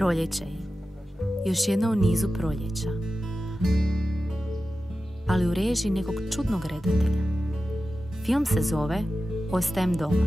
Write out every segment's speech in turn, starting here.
Proljeće je. Još jedno u nizu proljeća. Ali u režiji nekog čudnog redatelja. Film se zove Ostajem doma.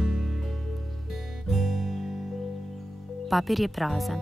Papir je prazan.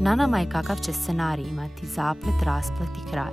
Na nama je kakav će scenarij imati zaplet, rasplet i kraj.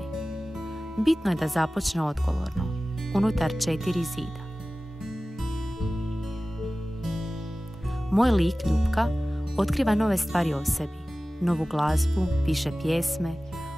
Bitno je da započne odgovorno, unutar četiri zida. Moj lik Ljubka otkriva nove stvari o sebi, novu glazbu, piše pjesme,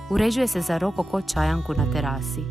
uređuje se za rokoko čajanku na terasi.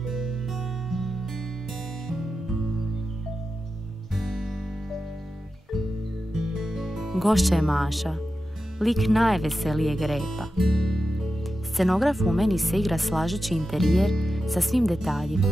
Gošća je Maša, lik najveselijeg repa. Scenograf u meni se igra slažući interijer sa svim detaljima,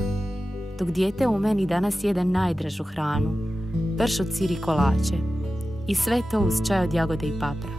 dok dijete u meni danas jede najdražu hranu, pršu ciri kolače i sve to uz čaj od jagode i papra.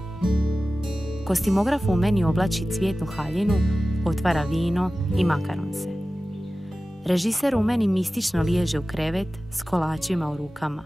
Kostimograf u meni oblači cvjetnu haljinu, otvara vino i makaron se. Režiser u meni mistično liježe u krevet s kolačima u rukama.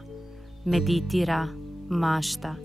Meditira, mašta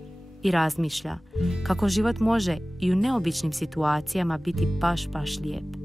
i razmišlja kako život može i u neobičnim situacijama biti baš baš lijep.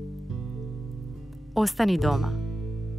Ostani doma,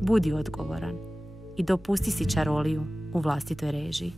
budi odgovoran i dopusti si čaroliju u vlastitoj režiji.